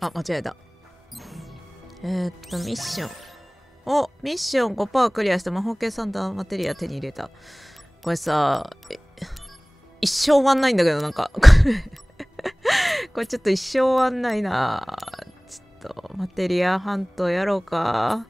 あ、間違えた。えー、っと、ミッション。おミッション5%クリアして魔法系サンダーマテリア手に入れた。これさ、一生終わんないんだけど、なんか。これちょっと一生終わんないな、マテリアハントやろうか。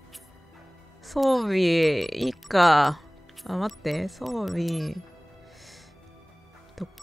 装備、いいか。あ、待って、装備。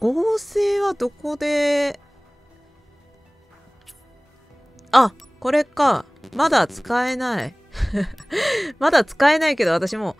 合成はどこで？あ、これか。まだ使えない。まだ使えないけど、私も、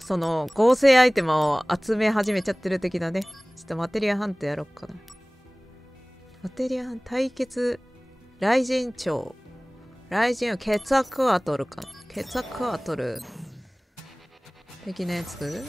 その、合成アイテムを集め始めちゃってる的だね。ちょっとマテリアハントやろっかな。マテリアハント、対決、雷神蝶。雷神は血圧は取るか。血圧は取る。的なやつ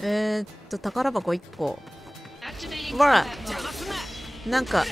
えー、っと、宝箱1個。わらなんか、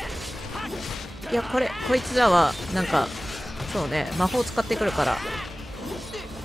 いやこれこいつらはなんかそうね魔法使ってくるから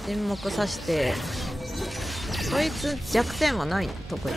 沈黙さしてそいつ弱点はない特に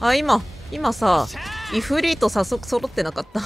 あ今今さイフリート早速揃ってなかった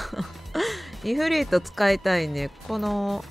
イフリート使いたいねこの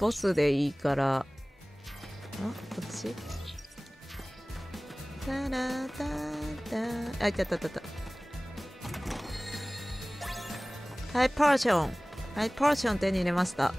ボスでいいからあこっち？タラタタあいたたたたはい、パーション。はい、パーション手に入れました。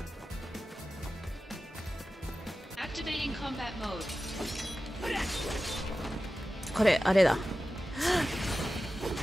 これ、あれだ。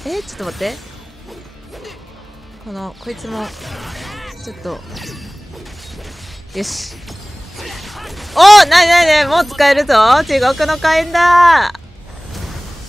えちょっと待って。この、こいつも、ちょっと。よし。おなになになにもう使えるぞ地獄の火炎だ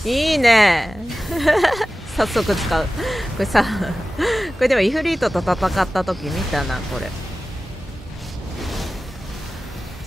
いいね 早速使う。これさ、これでもイフリートと戦った時見たな、これ。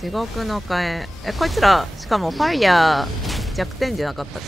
地獄の火炎。え、こいつら、しかもファイヤー弱点じゃなかったっ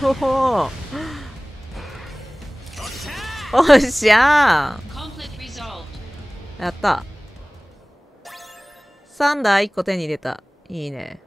け？おおおっしゃーやったサンダー1個手に入れた。いいね。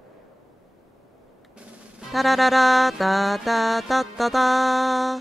タラララタタタタタ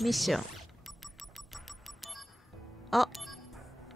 ミッション。あ、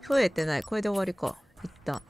増えてない。これで終わりか。一旦。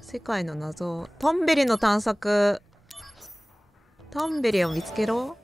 世界の謎。トンベリの探索。トンベリを見つけろ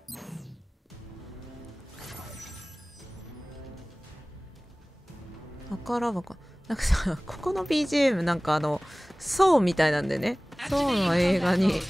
宝箱。なんかさ、ここの BGM なんかあの、ソーみたいなんでね。ソーの映画に流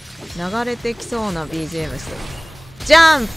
れてきそうな BGM してる。ジャンプ!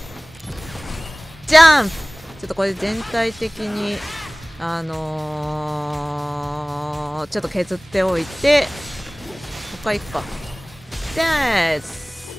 ジャンプ!ちょっとこれ全体的にあのー、ちょっと削っておいて他行くか。です!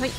はい。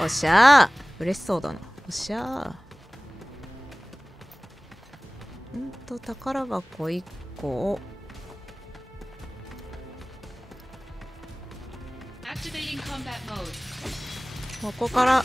おっしゃー。嬉しそうだな。おっしゃー。んと宝箱1個を。ここから。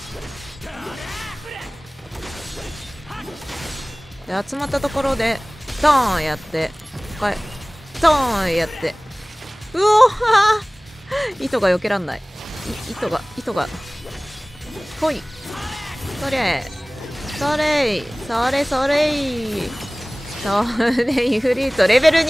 で集まったところでドーンやって。はいドーンやって。うおは糸が避けらんない。糸が糸が。ほい。それ。それそれそれそれイフリートレベル2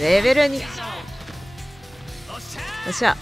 レベル2よっしゃ。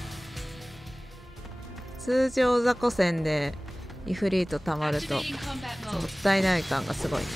通常雑魚戦でイフリートたまるともったいない感がすごいね。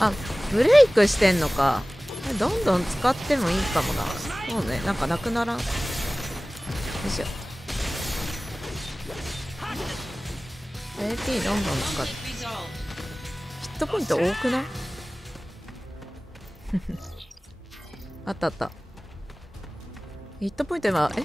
あブレイクしてんのか。どんどん使ってもいいかもな。そうね。なんかなくならん。よいしょ。AP どんどん使って。ットポイント多くない？あったあったヒットポイント今え？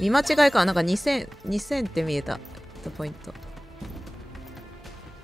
見間違いかなんか2000、2000って見えた。ポイント。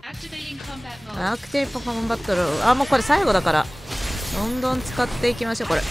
アクティブコンバトル。あ、もうこれ最後だから。どんどん使っていきましょう、これ。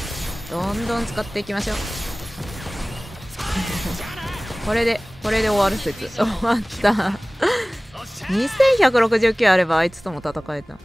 どんどん使っていきましょう。これで、これで終わる説。終わった。2169あればあいつとも戦えた。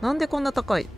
なんでこんな高い？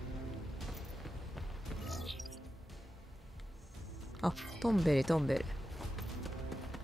あトンベリトンベリ。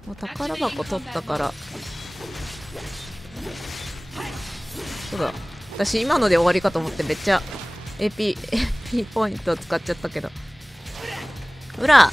もう宝箱取ったから。そうだ。私今ので終わりかと思ってめっちゃ AP, AP ポイント使っちゃったけど。ほら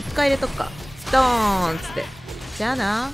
一回入れとくか。ドーンっつって。じゃあな。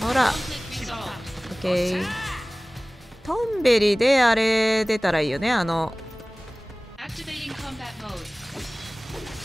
ほら。オッケートンベリであれ出たらいいよねあの。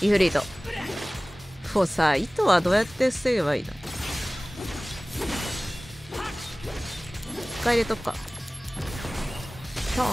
イフリート。もうさ糸はどうやって防げばいいの？一回入れとくか。トーン。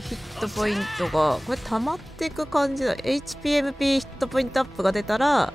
ヒットポイントがこれ溜まっていく感じだ HPMP ヒットポイントアップが出たら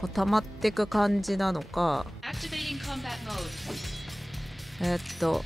こう溜まっていく感じなのか。えー、っと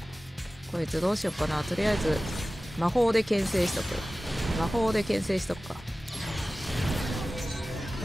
こいつどうしようかな。とりあえず魔法で牽制しとく魔法で牽制しとくか。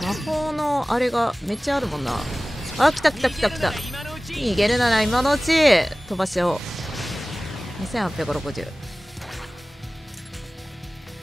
魔法のあれがめっちゃあるもんな。あ来た来た来た来た。逃げるなら今のうち。飛ばしちゃおう。2860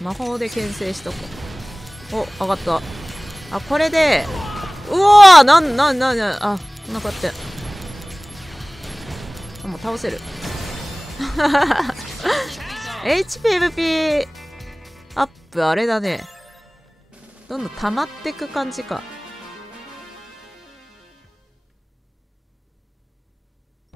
魔法で牽制しとこ。うお上がった。あこれでうわーなんなんなんなんあこんなこうやって。あもう倒せる。HPMP アップあれだね。どんどん溜まってく感じか。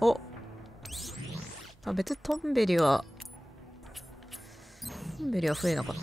お。あ別にトンベリはトンベリは増えなかった。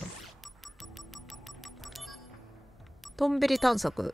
トンベリ探索。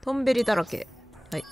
トンベリだらけ。はい。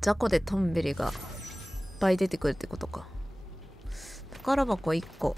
雑魚でトンベリがいっぱい出てくるってことか。宝箱1個。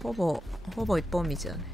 ほぼほぼ一本道だね。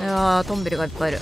いやートンベリがいっぱいいる。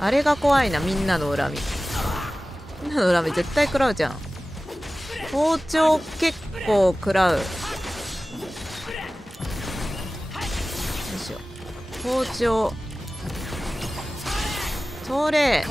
あれが怖いなみんなの恨みみんなの恨み絶対食らうじゃん。包丁結構食らう。よいしょ。包丁。それ。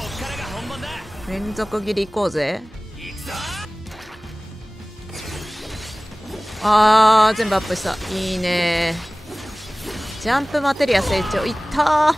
連続切り行こうぜ。あー全部アップした。いいね。ジャンプマテリア成長。いった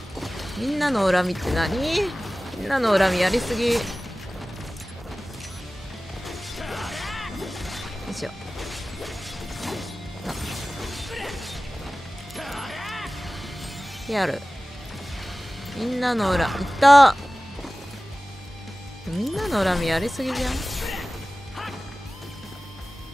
みんなの恨みって何？みんなの恨みやりすぎ。ヒアルみんなの恨みいった。みんなの恨みやりすぎじゃん。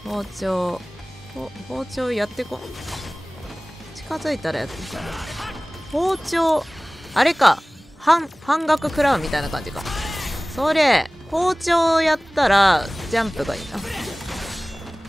包丁。包丁やってこ。近づいたらやってさ包丁。あれか。半半額食らうみたいな感じか。それ。包丁やったらジャンプがいいな。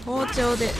包丁で。よ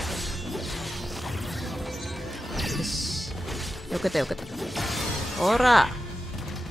し。よけたよけた。ほら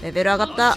レベル上がった。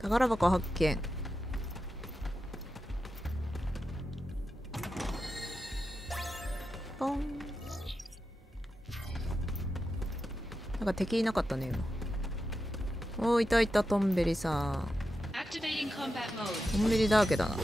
宝箱発見。ポン。なんか敵いなかったね今。おーいたいたトンベリさん。トンベリだらけだな。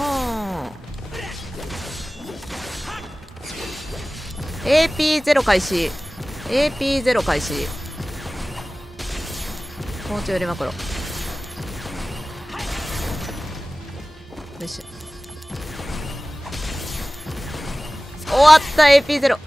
はあ AP0 開始。AP0 開始。包丁入れまくろ。よし終わった AP0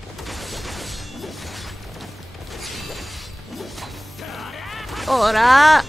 ほら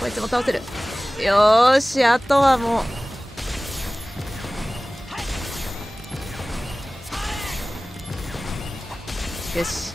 こいつも倒せる。よーしあとはもう。よし。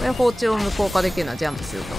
これ包丁を無効化できるな。ジャンプすると。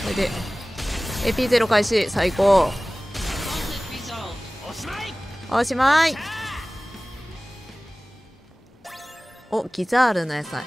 それで AP0 開始。最高。おしまい。おギザールの野菜。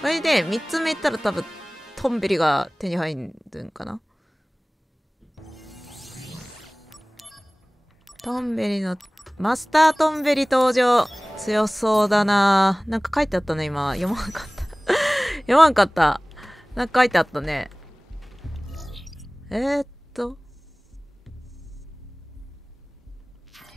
これで3つ目いったら多分トンベリが手に入るんかな。トンベリのマスタートンベリ登場。強そうだな。なんか書いてあったね今。読まんかった。読まんかった。なんか書いてあったね。えー、っと。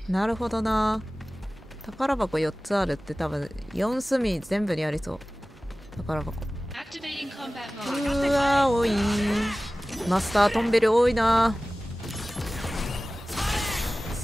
なるほどな。宝箱4つあるって多分4隅全部にありそう。宝箱。うわ多い。マスタートンベル多いな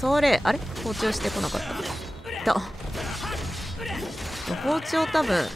それ？あれ包丁してこなかった。いた包丁多分。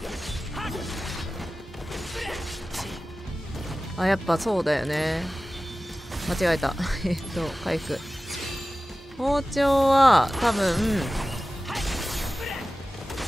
あやっぱそうだよね。間違えた。えっと回復。包丁は多分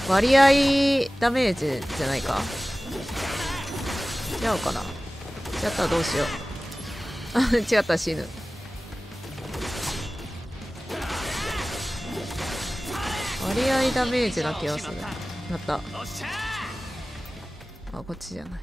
割合ダメージじゃないか？違うかな？違ったらどうしよう。違ったら死ぬ。割合ダメージな気がする。なった。あこっちじゃない。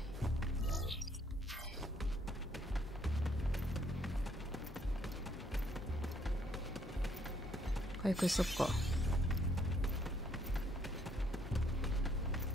回復しとくか。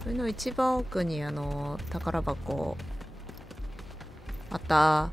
これの一番奥にあの宝箱。あった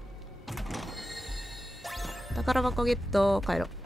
宝箱ゲット。帰ろう。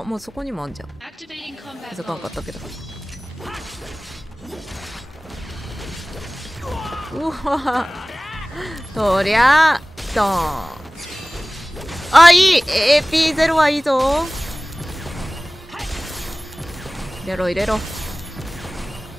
あもうそこにもあんじゃん。気づかんかったけど。うわとりゃドン。あいい。AP0 はいいぞ。入れろ入れろ。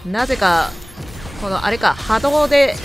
なぜかこのあれか波動で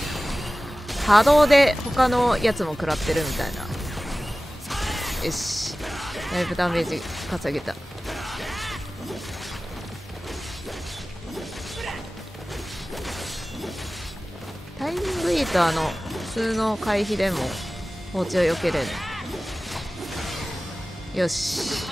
波動で他のやつも食らってるみたいな。よしだいぶダメージ稼げた。タイミングいいとあの普通の回避でも包丁避けれる。よし。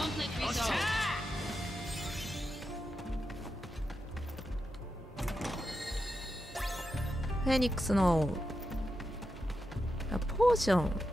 フェニックスのポーション。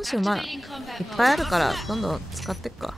ポーションまあいっぱいあるからどんどん使ってっか。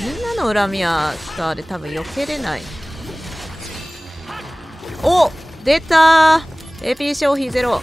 みんなの恨みはちょっとあれ多分避けれない。お出た AP 消費ゼロ。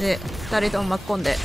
で2人とも巻き込んで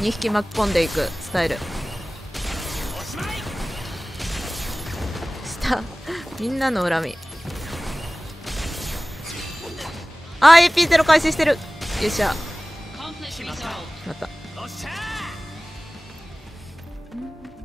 2匹巻き込んでいくスタイル。た。みんなの恨み。あー AP ゼロ開始してる。よっしゃ。また。ん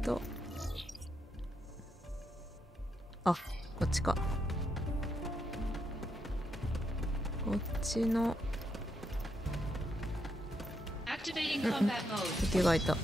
と。あこっちか。こっちの。敵がいた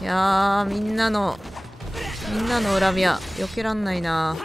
いやみんなのみんなの恨みは避けらんないな。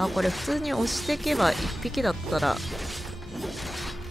あこれ普通に押してけば1匹だったら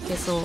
いけそう。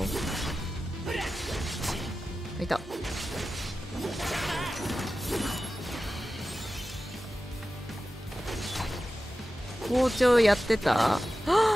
いた。包丁やってた？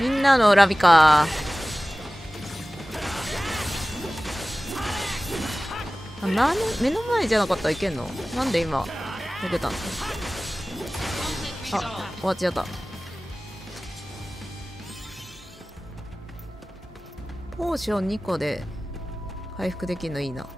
みんなの恨みか。あな目の前じゃなかったらいけんの？なんで今溶けたの？あ終わっちゃった。ポーション2個で回復できるのいいな。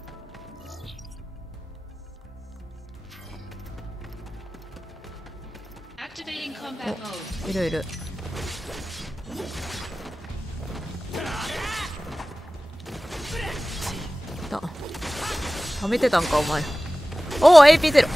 おいるいるた貯めてたんかお前。おお AP0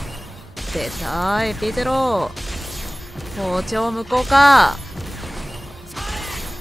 出たエピゼロ。包丁無効か。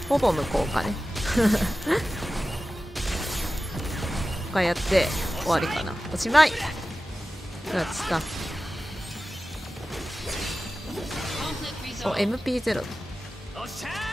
ほぼ無効かね。他やって終わりかな。おしまい。クラッチしたお MP0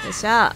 よっしゃ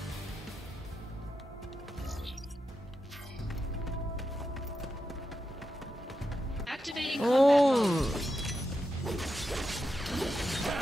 おお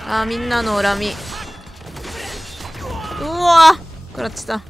あーみんなの恨み。うわ。食らっちた。あ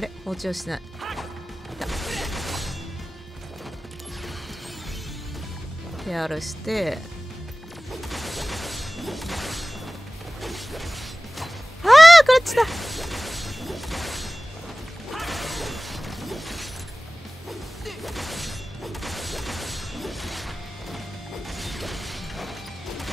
れ？包丁しないペアルして。ああクラッチだ。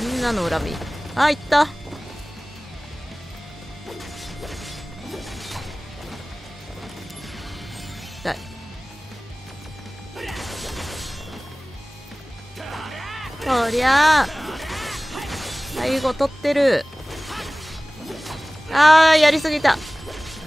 みんなの恨み。あいった。あ最後取ってる。あーやりすぎた。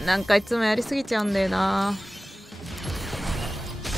なんかいつもやりすぎちゃうんだよな。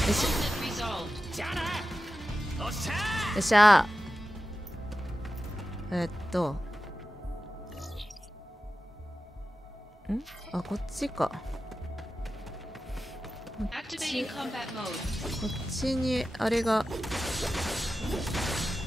よしよっしゃ。えっと。ん？あこっちか。こっちこっちにあれが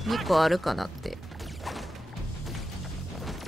2個あるかなって。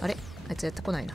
あれ？あいつやってこないな。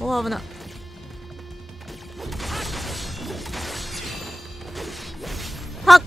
おお危な。はっ。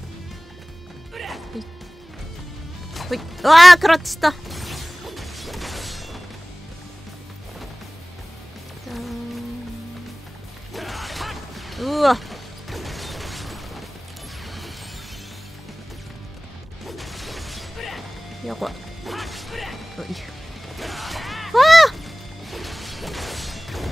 ほい。うわークラッチした。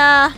や。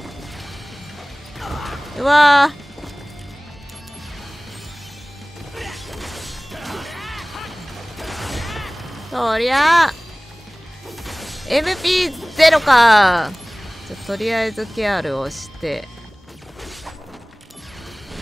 うわ。そりゃあ MP0 か。じゃとりあえずケアルをして。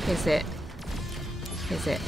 平成平成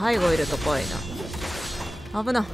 背後いると怖いな。危な。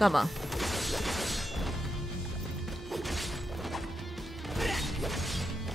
我慢。よ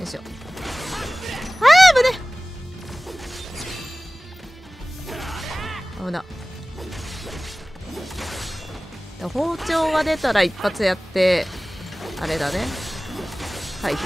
いしょ。あー危ね危な。包丁が出たら一発やってあれだね。回避。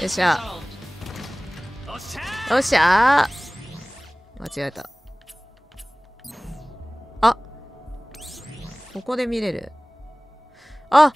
よっしゃ。よっしゃ間違えた。ここで見れる。あ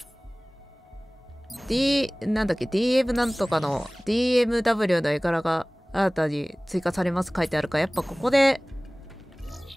D なんだっけ？DM なんとかの DMW の絵柄が新たに追加されます。書いてあるからやっぱここで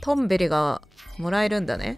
トンベリがもらえるんだね。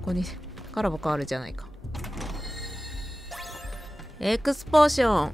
ここに宝箱あるじゃないか。エクスポーション.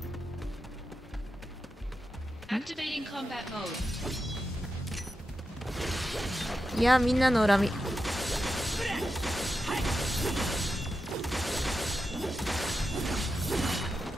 いやみんなの恨み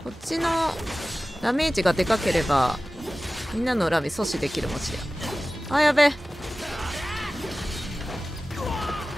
こっちのダメージがでかければみんなの恨み阻止できるもしやあやべえ。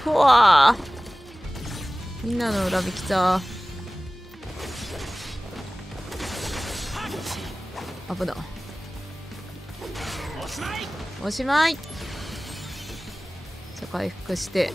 うわみんなの恨みきた。危なおしまい。じゃあ回復して。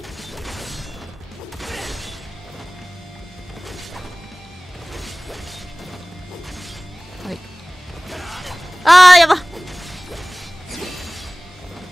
あーやば。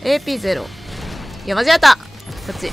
AP0 いや間違った。こっち。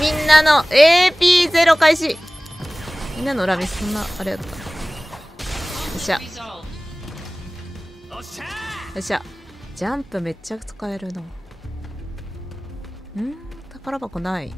みんなの AP0 開始。みんなの恨みそんなあれやった。よっしゃ。よっしゃ。ジャンプめっちゃ使えるな。ん宝箱ない。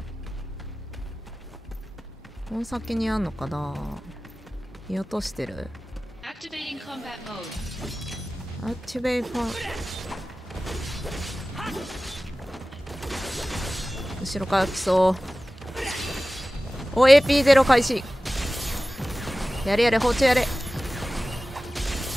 この先にあんのかな？見落としてる？アクティベイフォン後ろから来そう。お AP0 開始。やれやれ包丁やれ。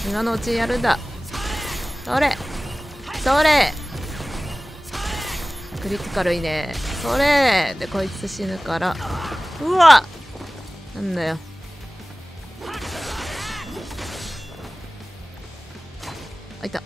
今のうちにやるんだ。それ。それ。クリティカルいいね。それ。でこいつ死ぬから。うわなんだよ。あいた。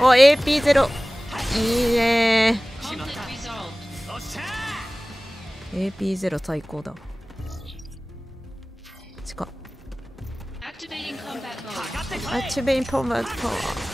お AP0 いいね。ー AP0 最高だ。近。っアクティベインコンバットパワー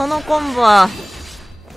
そのコンボは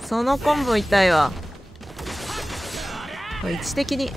そのコンボ痛いわ。これ位置的に。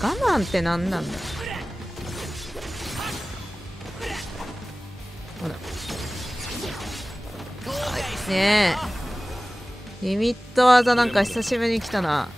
我慢って何なんだ？ほら。ねえ。リミット技なんか久しぶりに来たな。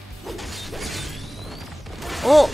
お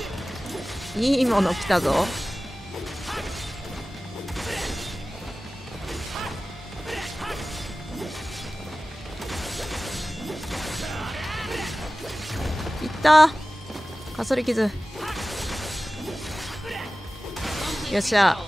いいもの来たぞ。いった。かそり傷。よっしゃ。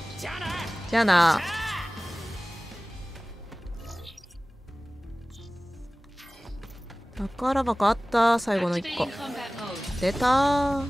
じゃあな。宝箱あった。最後の1個。出た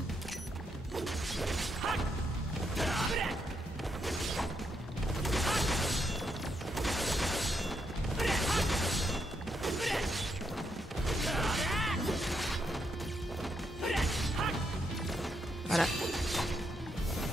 あら。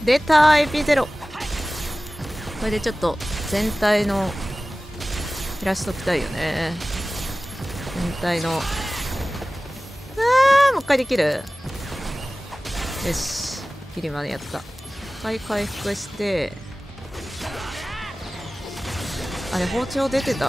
出たー AP0 これでちょっと全体の減らしときたいよね。全体の。あーもう一回できる。よし。ギリまでやった。一回回復して。あれ包丁出てた。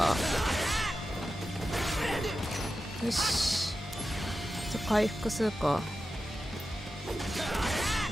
よし。ちょっと回復するか。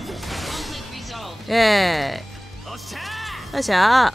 Conflict resolved. えよっしゃ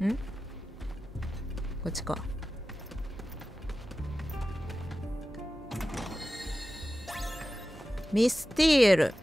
ー。ん？こっちか。ミスティール。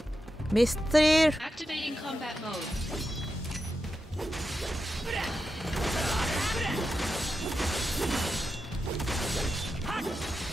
ミスティール.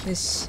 よし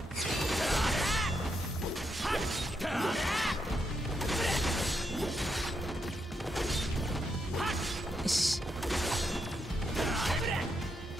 よし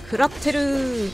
食らってる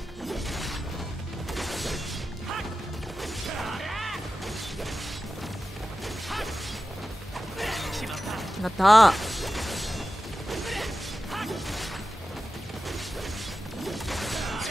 った。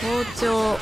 包丁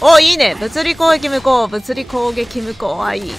おいいね。物理攻撃無効。物理攻撃無効はいい。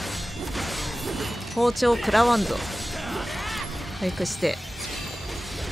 包丁食らわんぞ回復して。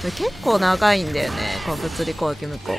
結構長いんだよね。この物理攻撃無効。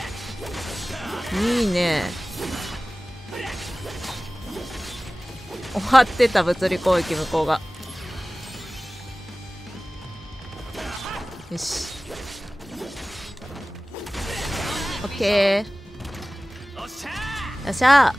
いいね。終わってた物理攻撃無効が。よし。オッケーよっしゃ。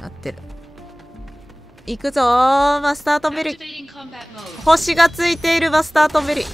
なってる。行くぞマスタートベリ。星がついているマスタートベリ。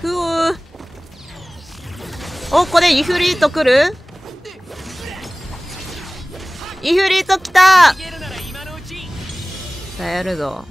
ふうおこれイフリート来る？イフリート来た。さあやるぞ。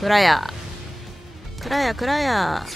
クラヤクラヤクラヤ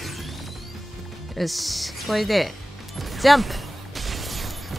よしこれで。ジャンプ。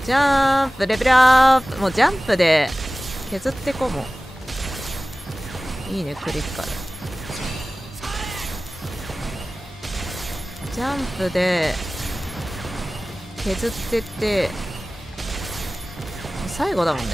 ジャンプレベルアップ。もうジャンプで削ってこも。いいねクリティカルジャンプで削ってって。最後だもんね。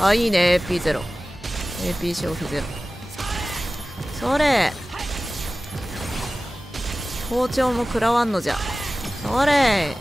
あいいね AP0 AP 消費ゼロそれ。包丁も食らわんのじゃ。それ。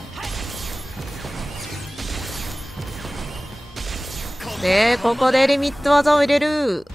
でここでリミット技を入れる。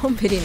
ホンベリヌ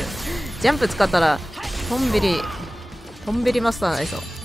ジャンプ使ったらトンベリトンベリマスターになりそう。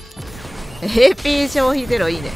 AP 消費ゼロいいね。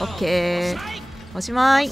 オッケー。おしまい。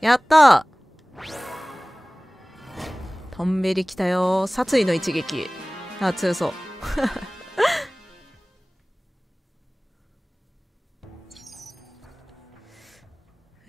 やったトンベリ来たよ殺意の一撃。あ強そう。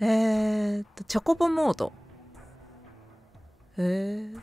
えーっとチョコボモード。えー、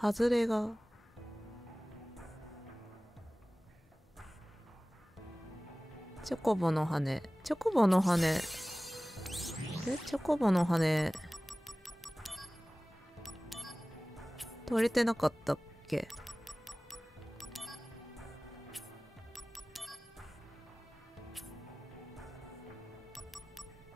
外れが。チョコボの羽。チョコボの羽。え？チョコボの羽。取れてなかったっけ？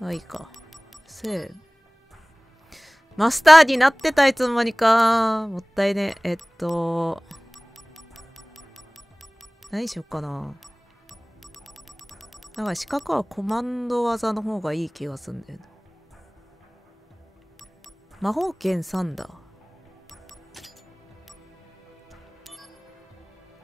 まあいいか。セーブマスターになってたいつの間にか。もったいね。えっと何しよっかな。なんか四角はコマンド技の方がいい気がすんだよな。魔法剣3だ。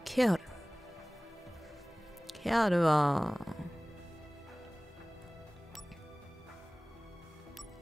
ケアル。ケアルは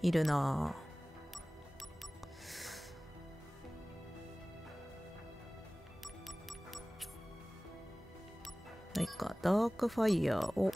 いるな。ぁはいか。ダークファイヤーを。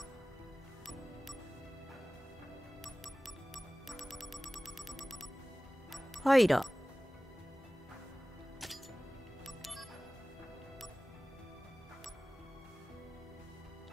ファイラ。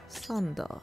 サンダー。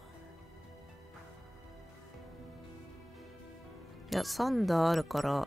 いやサンダーあるから。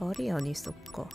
バリアにしとくか。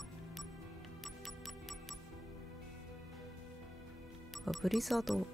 あブリザード。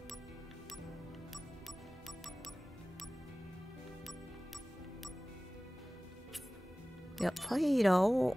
いやファイラーを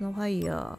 のファイヤー。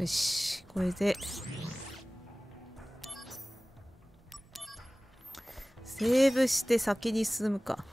よしこれで。セーブして先に進むか。